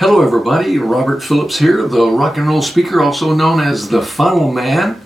Hello, everybody. Robert Phillips here, the rock and roll speaker, also known as the Funnel Man.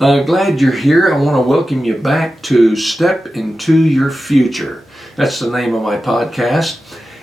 Uh, glad you're here. I want to welcome you back to Step Into Your Future. That's the name of my podcast.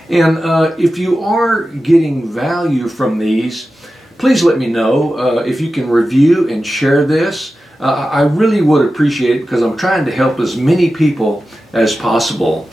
And uh, if you are getting value from these, please let me know uh, if you can review and share this. Uh, I really would appreciate it because I'm trying to help as many people as possible.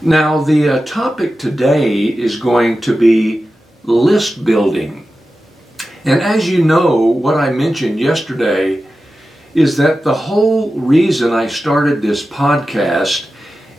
Now, the uh, topic today is going to be list building. And as you know, what I mentioned yesterday is that the whole reason I started this podcast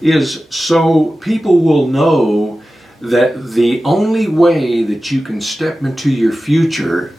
is so people will know that the only way that you can step into your future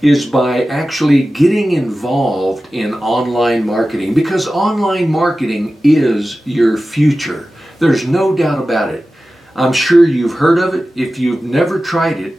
is by actually getting involved in online marketing because online marketing is your future. There's no doubt about it. I'm sure you've heard of it. If you've never tried it,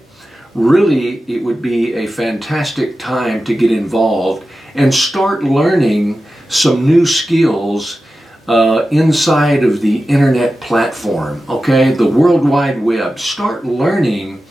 really it would be a fantastic time to get involved and start learning some new skills uh, inside of the internet platform, okay? The World Wide Web. Start learning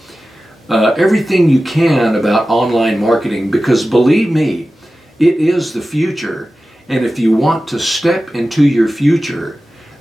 uh, everything you can about online marketing because believe me, it is the future. And if you want to step into your future,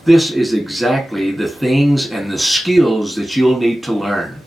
this is exactly the things and the skills that you'll need to learn.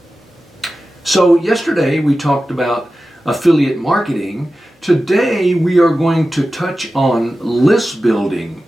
So, yesterday we talked about affiliate marketing. Today we are going to touch on list building.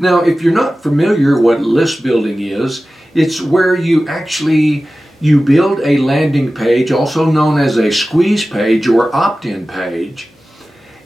Now, if you're not familiar what list building is, it's where you actually you build a landing page, also known as a squeeze page or opt-in page.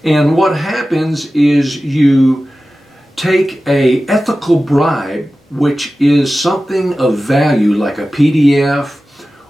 And what happens is you take a ethical bribe, which is something of value like a PDF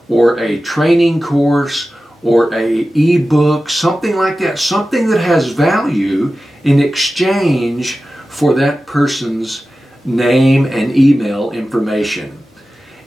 or a training course or a ebook, something like that, something that has value in exchange for that person's name and email information.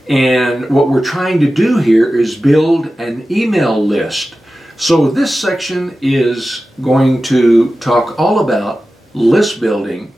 And what we're trying to do here is build an email list. So this section is going to talk all about list building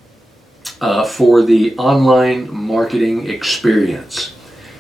uh, for the online marketing experience.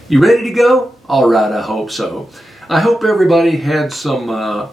You ready to go? All right, I hope so. I hope everybody had some uh,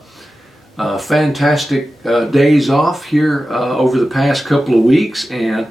uh, fantastic uh, days off here uh, over the past couple of weeks. And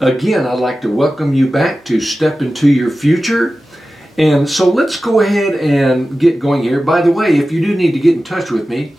again, I'd like to welcome you back to Step Into Your Future. And so let's go ahead and get going here. By the way, if you do need to get in touch with me,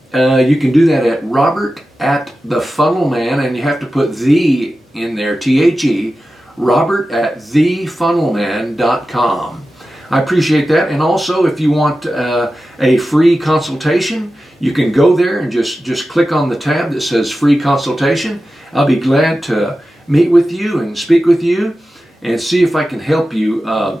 uh, you can do that at Robert at the Funnel Man, and you have to put the in there, T H E, Robert at thefunnelman.com. I appreciate that. And also, if you want uh, a free consultation, you can go there and just, just click on the tab that says free consultation. I'll be glad to meet with you and speak with you and see if I can help you uh,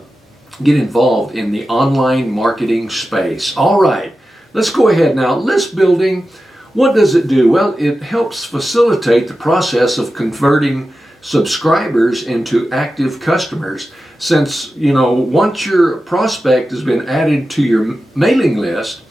get involved in the online marketing space. All right, let's go ahead now. List building, what does it do? Well, it helps facilitate the process of converting subscribers into active customers. Since you know once your prospect has been added to your mailing list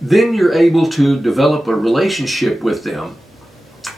then you're able to develop a relationship with them.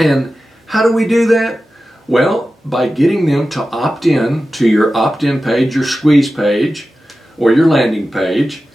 And how do we do that? Well by getting them to opt in to your opt-in page your squeeze page or your landing page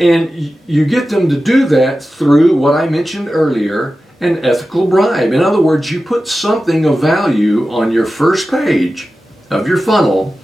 and you get them to do that through what I mentioned earlier an ethical bribe. In other words, you put something of value on your first page of your funnel,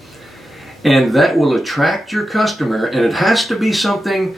and that will attract your customer, and it has to be something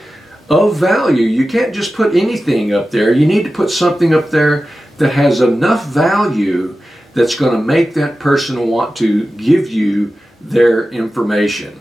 of value. You can't just put anything up there. You need to put something up there that has enough value that's going to make that person want to give you their information.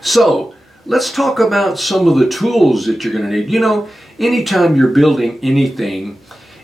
So, let's talk about some of the tools that you're going to need. You know, anytime you're building anything,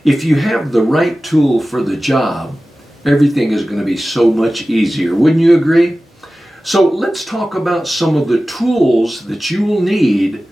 if you have the right tool for the job, everything is going to be so much easier. Wouldn't you agree? So let's talk about some of the tools that you will need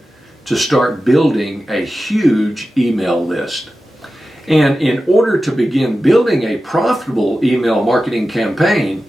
to start building a huge email list. And in order to begin building a profitable email marketing campaign,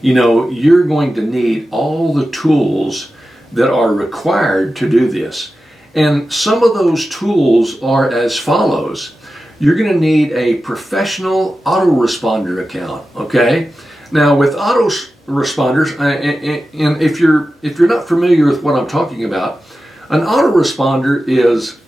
you know, you're going to need all the tools that are required to do this. And some of those tools are as follows you're going to need a professional autoresponder account, okay? Now with autoresponders, and if you're if you're not familiar with what I'm talking about, An autoresponder is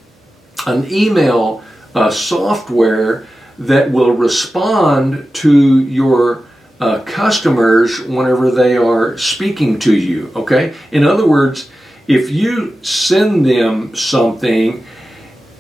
an email uh, software that will respond to your uh, customers whenever they are speaking to you. Okay? In other words, if you send them something,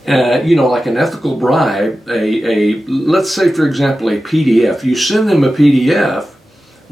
uh, you know, like an ethical bribe, a, a let's say for example a PDF, you send them a PDF,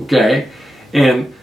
okay, and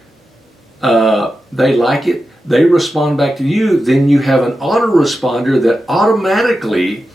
uh, they like it, they respond back to you, then you have an autoresponder that automatically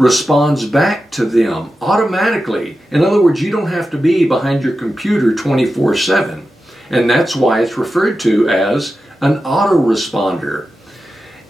responds back to them automatically. In other words, you don't have to be behind your computer 24 7. And that's why it's referred to as an autoresponder.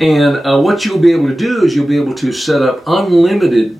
And uh, what you'll be able to do is you'll be able to set up unlimited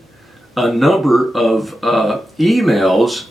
a number of uh, emails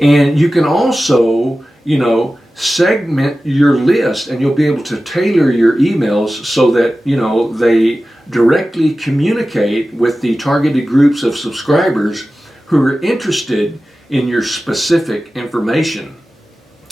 and you can also, you know, segment your list and you'll be able to tailor your emails so that, you know, they directly communicate with the targeted groups of subscribers who are interested in your specific information.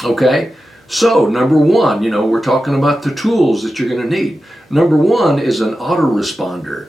Okay? So, number one, you know, we're talking about the tools that you're going to need. Number one is an autoresponder.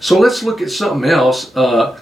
So let's look at something else. Uh,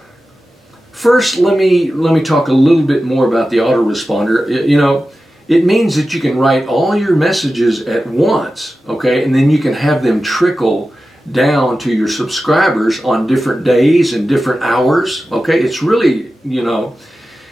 first, let me let me talk a little bit more about the autoresponder. You know, it means that you can write all your messages at once, okay, and then you can have them trickle down to your subscribers on different days and different hours. Okay, it's really, you know,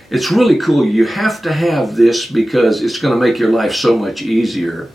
it's really cool. You have to have this because it's going to make your life so much easier.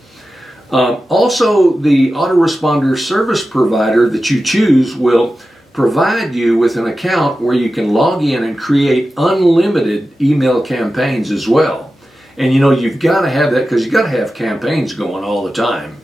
Um, also, the autoresponder service provider that you choose will provide you with an account where you can log in and create unlimited email campaigns as well. And you know, you've got to have that because you've got to have campaigns going all the time.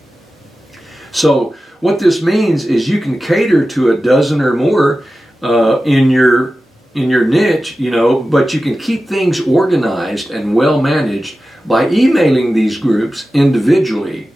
So, what this means is you can cater to a dozen or more uh, in your in your niche, you know, but you can keep things organized and well managed by emailing these groups individually,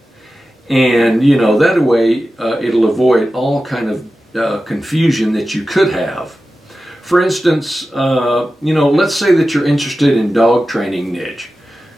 and you know that way uh, it'll avoid all kind of uh, confusion that you could have. For instance, uh, you know, let's say that you're interested in dog training niche,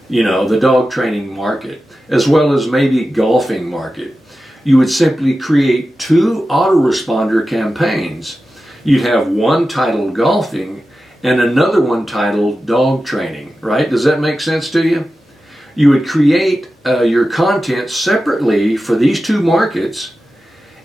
you know, the dog training market, as well as maybe golfing market you would simply create two autoresponder campaigns. You'd have one titled golfing and another one titled dog training, right? Does that make sense to you? You would create uh, your content separately for these two markets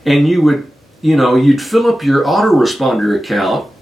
and you would, you know, you'd fill up your autoresponder account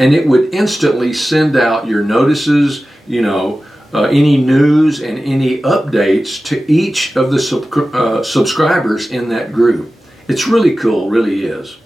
and it would instantly send out your notices, you know, uh, any news and any updates to each of the sub uh, subscribers in that group. It's really cool, really is.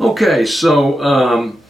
Okay, so um,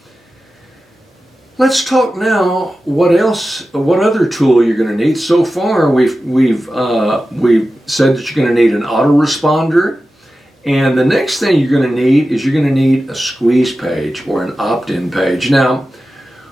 let's talk now. What else? What other tool you're going to need? So far, we've we've uh, we've said that you're going to need an autoresponder, and the next thing you're going to need is you're going to need a squeeze page or an opt-in page. Now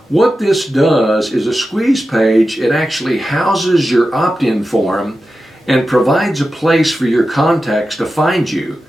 what this does is a squeeze page, it actually houses your opt-in form and provides a place for your contacts to find you.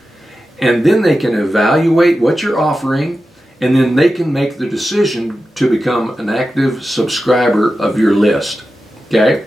And then they can evaluate what you're offering and then they can make the decision to become an active subscriber of your list. Okay?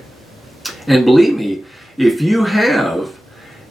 And believe me, if you have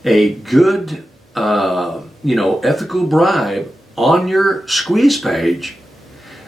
a good, uh, you know, ethical bribe on your squeeze page,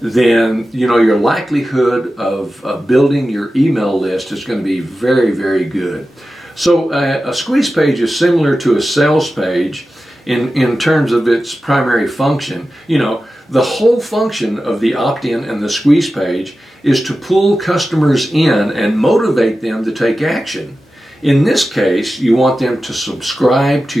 then you know your likelihood of building your email list is going to be very very good. So uh, a squeeze page is similar to a sales page in in terms of its primary function. You know the whole function of the opt-in and the squeeze page is to pull customers in and motivate them to take action. In this case you want them to subscribe to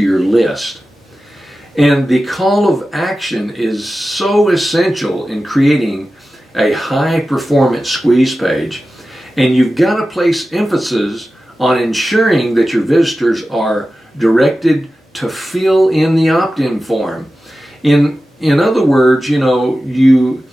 your list and the call of action is so essential in creating a high performance squeeze page. And you've got to place emphasis on ensuring that your visitors are directed to fill in the opt-in form. In in other words, you know, you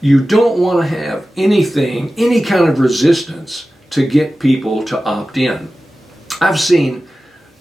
you don't want to have anything, any kind of resistance to get people to opt in. I've seen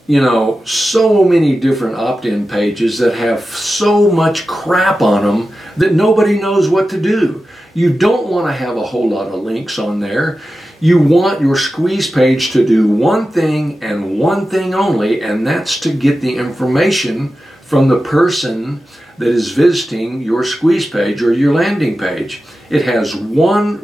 you know, so many different opt-in pages that have so much crap on them that nobody knows what to do. You don't want to have a whole lot of links on there. You want your squeeze page to do one thing and one thing only, and that's to get the information from the person that is visiting your squeeze page or your landing page. It has one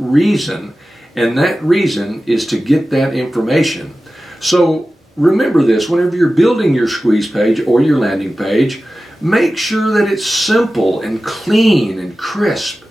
reason, and that reason is to get that information. So remember this whenever you're building your squeeze page or your landing page, make sure that it's simple and clean and crisp.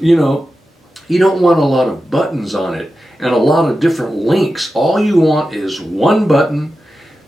You know, you don't want a lot of buttons on it and a lot of different links. All you want is one button.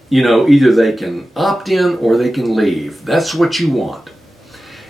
You know, either they can opt in or they can leave. That's what you want.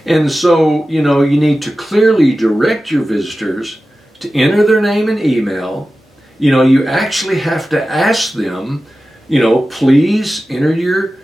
And so, you know, you need to clearly direct your visitors to enter their name and email. You know, you actually have to ask them, you know, please enter your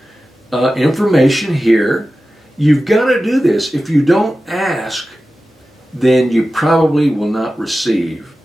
uh, information here. You've got to do this. If you don't ask, then you probably will not receive.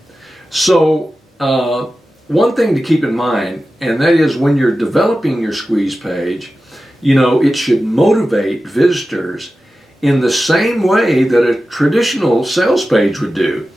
So, uh, one thing to keep in mind, and that is when you're developing your squeeze page, you know, it should motivate visitors in the same way that a traditional sales page would do.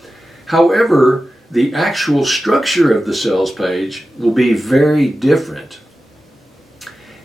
However, the actual structure of the sales page will be very different.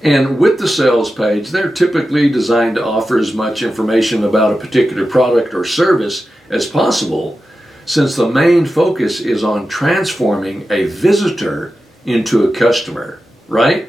And with the sales page, they're typically designed to offer as much information about a particular product or service as possible, since the main focus is on transforming a visitor into a customer, right?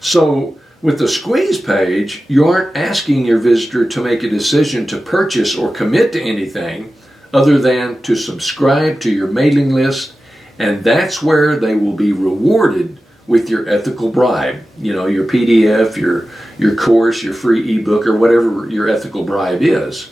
So, with the squeeze page, you aren't asking your visitor to make a decision to purchase or commit to anything other than to subscribe to your mailing list, and that's where they will be rewarded with your ethical bribe. You know, your PDF, your your course, your free ebook, or whatever your ethical bribe is.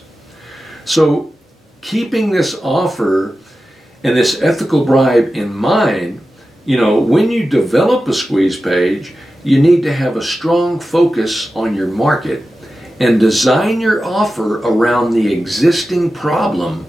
So, keeping this offer and this ethical bribe in mind, you know, when you develop a squeeze page, you need to have a strong focus on your market and design your offer around the existing problem,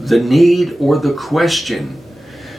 the need, or the question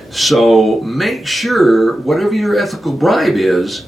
so make sure whatever your ethical bribe is,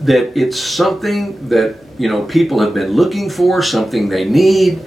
that it's something that you know people have been looking for, something they need,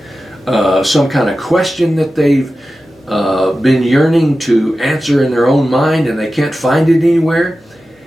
uh, some kind of question that they've uh, been yearning to answer in their own mind and they can't find it anywhere,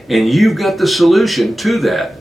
and you've got the solution to that.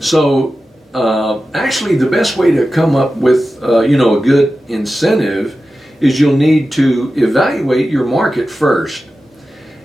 So uh, actually, the best way to come up with uh, you know a good incentive is you'll need to evaluate your market first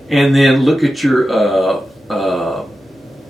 and then look at your uh, uh,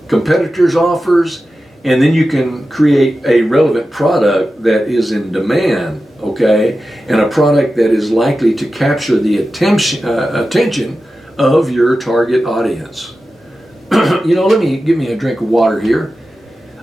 competitors' offers, and then you can create a relevant product that is in demand, okay, and a product that is likely to capture the attention uh, attention of your target audience. you know, let me give me a drink of water here.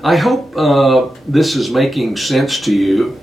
I hope uh, this is making sense to you.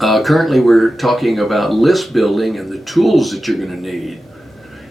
Uh, currently, we're talking about list building and the tools that you're going to need.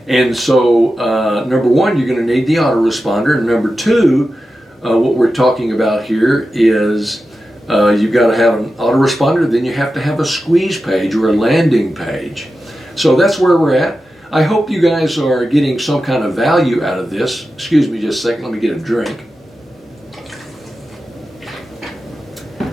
And so, uh, number one, you're going to need the autoresponder. And number two, uh, what we're talking about here is uh, you've got to have an autoresponder, then you have to have a squeeze page or a landing page. So that's where we're at. I hope you guys are getting some kind of value out of this. Excuse me just a second, let me get a drink.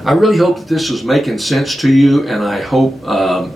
I really hope that this is making sense to you, and I hope um,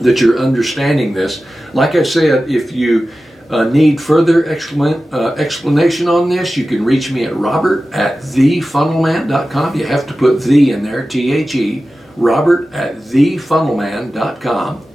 that you're understanding this. Like I said, if you uh, need further explan uh, explanation on this, you can reach me at robert at thefunnelman.com. You have to put the in there, T-H-E, robert at thefunnelman.com.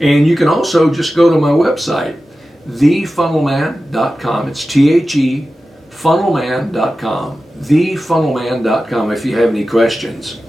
And you can also just go to my website, thefunnelman.com. It's T-H-E, funnelman.com, thefunnelman.com if you have any questions.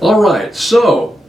All right, so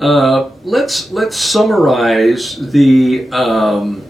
uh, let's let's summarize the um,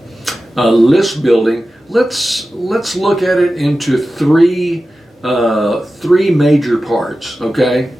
uh, list building. Let's let's look at it into three uh, three major parts. Okay.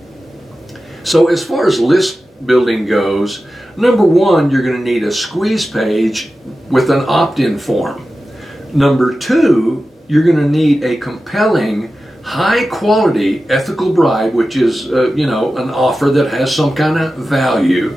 So as far as list building goes, number one, you're going to need a squeeze page with an opt-in form. Number two, you're going to need a compelling high quality ethical bribe, which is, uh, you know, an offer that has some kind of value.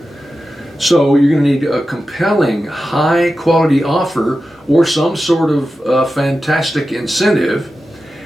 So you're going to need a compelling high quality offer or some sort of uh, fantastic incentive.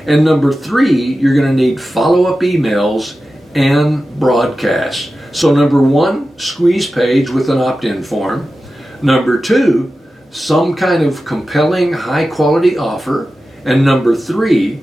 And number three, you're going to need follow up emails and broadcasts. So, number one, squeeze page with an opt in form. Number two, some kind of compelling high quality offer. And number three,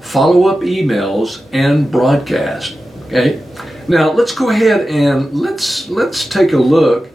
follow up emails, and broadcast. Okay. Now let's go ahead and let's let's take a look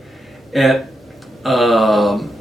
at um,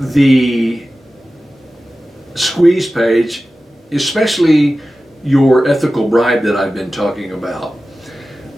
the squeeze page, especially your ethical bribe that I've been talking about.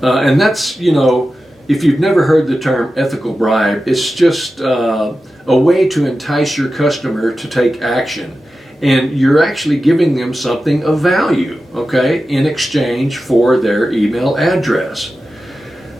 Uh, and that's, you know, if you've never heard the term ethical bribe, it's just uh, a way to entice your customer to take action. And you're actually giving them something of value, okay, in exchange for their email address.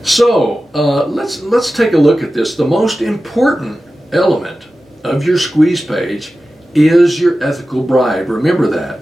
So uh, let's let's take a look at this. The most important element of your squeeze page is your ethical bribe. Remember that.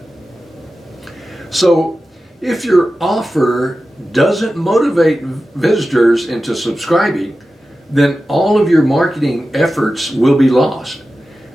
So if your offer doesn't motivate visitors into subscribing, then all of your marketing efforts will be lost.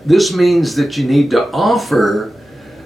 This means that you need to offer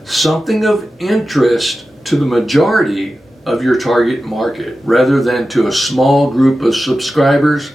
something of interest to the majority of your target market rather than to a small group of subscribers.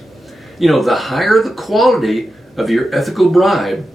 You know, the higher the quality of your ethical bribe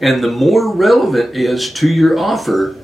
and the more relevant is to your offer,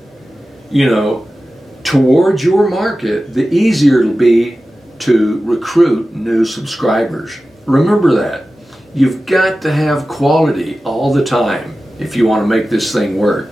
you know, towards your market, the easier it'll be to recruit new subscribers. Remember that. You've got to have quality all the time if you want to make this thing work.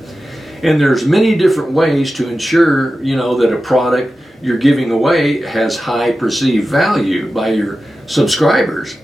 And there's many different ways to ensure, you know, that a product you're giving away has high perceived value by your subscribers.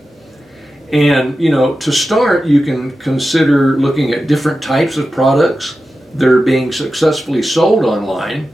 And, you know, to start, you can consider looking at different types of products that are being successfully sold online.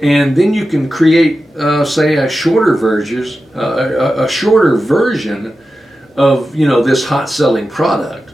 And then you can create, uh, say, a shorter version, uh, a, a shorter version of, you know, this hot selling product.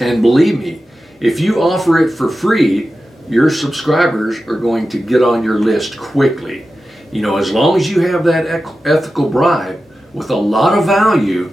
And believe me, if you offer it for free, your subscribers are going to get on your list quickly. You know, as long as you have that ethical bribe with a lot of value,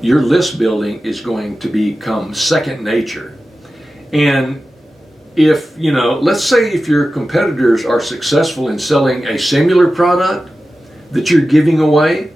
your list building is going to become second nature. And if, you know, let's say if your competitors are successful in selling a similar product that you're giving away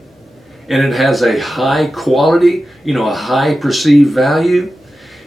and it has a high quality, you know, a high perceived value,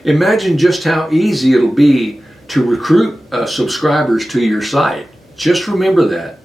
imagine just how easy it'll be to recruit uh, subscribers to your site. Just remember that.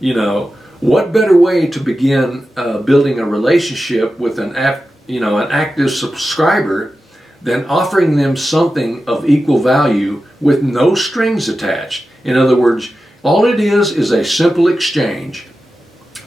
You know, what better way to begin uh, building a relationship with an app, you know, an active subscriber than offering them something of equal value with no strings attached. In other words, all it is is a simple exchange.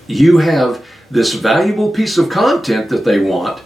You have this valuable piece of content that they want,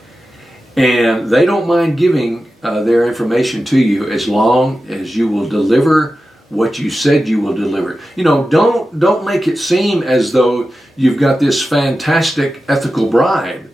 and they don't mind giving uh, their information to you as long as you will deliver what you said you will deliver. You know, don't don't make it seem as though you've got this fantastic ethical bribe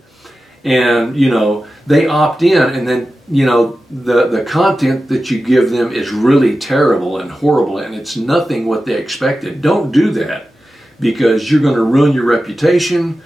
and you know they opt in and then you know the the content that you give them is really terrible and horrible and it's nothing what they expected. Don't do that because you're going to ruin your reputation.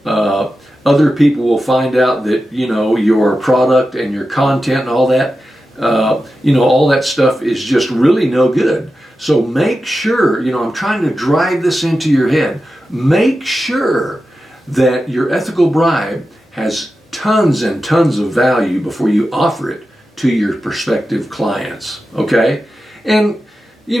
Uh, other people will find out that you know your product and your content and all that uh, you know all that stuff is just really no good. So make sure you know i'm trying to drive this into your head. Make sure that your ethical bribe has tons and tons of value before you offer it to your prospective clients okay? And you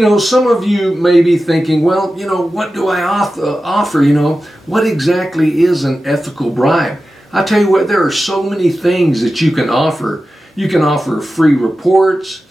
know, some of you may be thinking, well, you know, what do I offer? You know, what exactly is an ethical bribe? I tell you what, there are so many things that you can offer. You can offer free reports,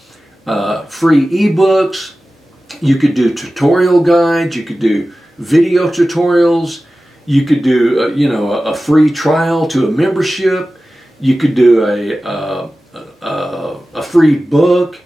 uh, free ebooks. You could do tutorial guides. You could do video tutorials. You could do, uh, you know, a, a, free trial to a membership. You could do a, uh, a, a free book.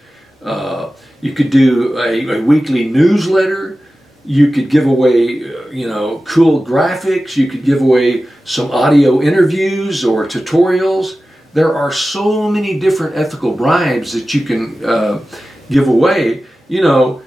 You could do a, a weekly newsletter. You could give away, uh, you know, cool graphics. You could give away some audio interviews or tutorials. There are so many different ethical bribes that you can uh, give away. You know,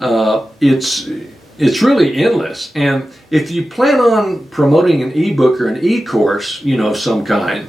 uh, it's it's really endless. And if you plan on promoting an ebook or an e-course, you know, of some kind,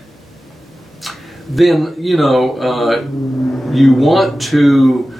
then you know uh, you want to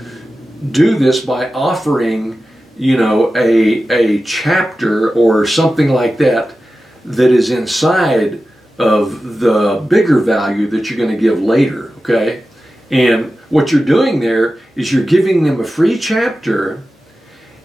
do this by offering, you know, a, a chapter or something like that that is inside of the bigger value that you're going to give later, okay? And what you're doing there is you're giving them a free chapter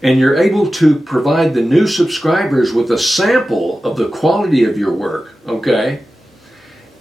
and you're able to provide the new subscribers with a sample of the quality of your work, okay?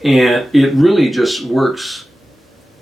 And it really just works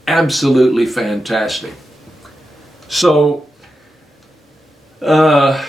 absolutely fantastic. So, uh,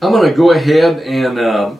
I'm going to go ahead and uh,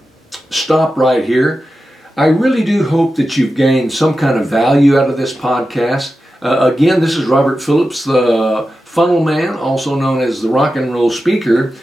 stop right here. I really do hope that you've gained some kind of value out of this podcast. Uh, again, this is Robert Phillips, the funnel man, also known as the rock and roll speaker.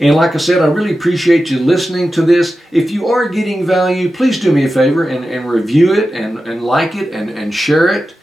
And like I said, I really appreciate you listening to this. If you are getting value, please do me a favor and, and review it and, and like it and, and share it.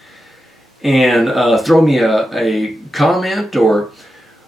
And uh, throw me a, a comment or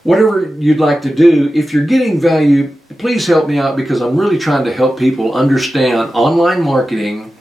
whatever you'd like to do. If you're getting value, please help me out because I'm really trying to help people understand online marketing.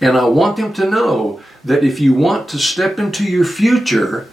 And I want them to know that if you want to step into your future,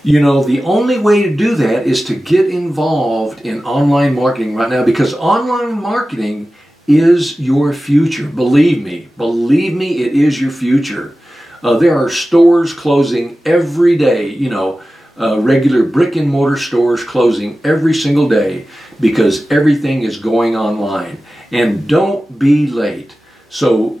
you know, the only way to do that is to get involved in online marketing right now because online marketing is your future. Believe me, believe me, it is your future. Uh, there are stores closing every day, you know, uh, regular brick and mortar stores closing every single day because everything is going online. And don't be late. So,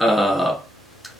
uh,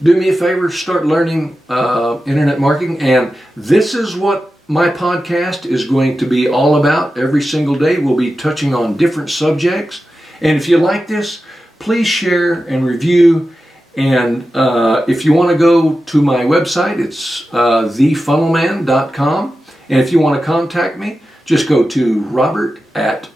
do me a favor, start learning uh, internet marketing. And this is what my podcast is going to be all about every single day. We'll be touching on different subjects. And if you like this, please share and review. And uh, if you want to go to my website, it's uh, thefunnelman.com. And if you want to contact me, just go to robert at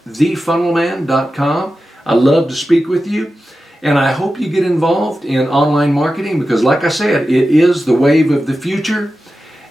thefunnelman.com. I love to speak with you. And I hope you get involved in online marketing because, like I said, it is the wave of the future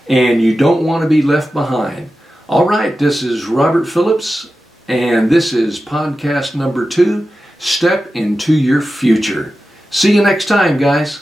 and you don't want to be left behind. All right, this is Robert Phillips, and this is podcast number two Step into Your Future. See you next time, guys.